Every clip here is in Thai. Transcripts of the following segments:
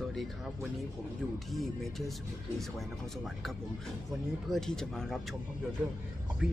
สวัสดีครับ วันนี้ผมอยู่ที่เมเจอร์สปีสแควร์นครสวรรค์ครับผม วันนี้เพื่อที่จะมารับชมภาพยนตร์เรื่องอภิ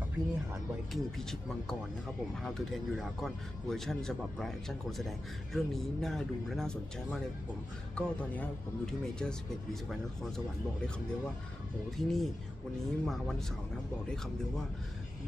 อภินิหารไวกิ้งพิชิตมังกรนะครับผม How to Train Your Dragon เวอร์ชันฉบับไ i แอคชั่นคนแสดง เรื่องนี้น่าดูและน่าสนใจมากเลยผม ก็ตอนนี้ผมอยู่ที่เมเจอร์สปีสแควร์นครสวรรค์บอกได้คำเดียวว่าโหที่นี่วันนี้มาวันเสาร์นะบอกได้คำเดียวว่า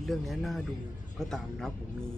เรื่องนี้น่าดูก็ตามนะผมมี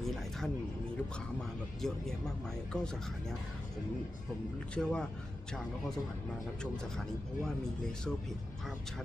มีหลายท่านมีลูกค้ามาแบบเยอะแยะมากมาย ก็สาขาเนี้ยผมผมเชื่อว่าชาวนครสวรรค์มารับชมสาขานี้เพราะว่ามีเลเซอร์เพจภาพชัด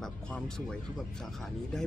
แบบความสวยคือแบบสาขานี้ได้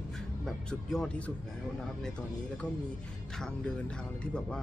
แบบสุดยอดที่สุดแล้วนะครับ ในตอนนี้แล้วก็มีทางเดินทางอะไรที่แบบว่า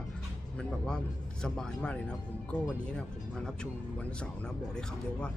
มันแบบว่าสบายมากเลยนะผมก็วันนี้นะผมมารับชมวันเสาร์นะบอกได้คำเดียวว่า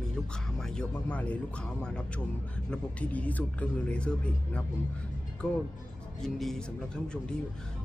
มีลูกค้ามาเยอะมากๆเลย ลูกค้ามารับชมระบบที่ดีที่สุดก็คือเลเซอร์เพจนะครับผม ก็ยินดีสำหรับท่านผู้ชมที่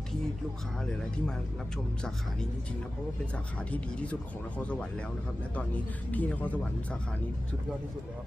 ที่ลูกค้าหรืออะไรที่มารับชมสาขานี้จริงๆนะเพราะว่าเป็นสาขาที่ดีที่สุดของนครสวรรค์แล้วนะครับและตอนนี้ที่นครสวรรค์สาขานี้สุดยอดที่สุดแล้ว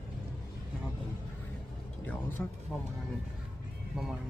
นะครับผมเดี๋ยวสักประมาณประมาณ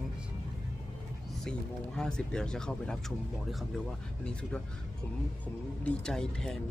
สี่โมงห้าสิบเดี๋ยวเราจะเข้าไปรับชมบอกด้คำเดียวว่าอันนี้สุดยอดผมผมดีใจแทน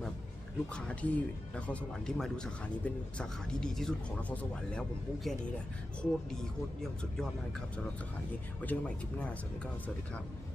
แบบ ลูกค้าที่นครสวรรค์ที่มาดูสาขานี้เป็นสาขาที่ดีที่สุดของนครสวรรค์แล้วผมพูดแค่นี้เละโคตรดีโคตรเยี่ยมสุดยอดมากครับสำหรับสาขานี้ไว้เจอกันใหม่คลิปหน้าสวัสดีครับสวัสดีครับ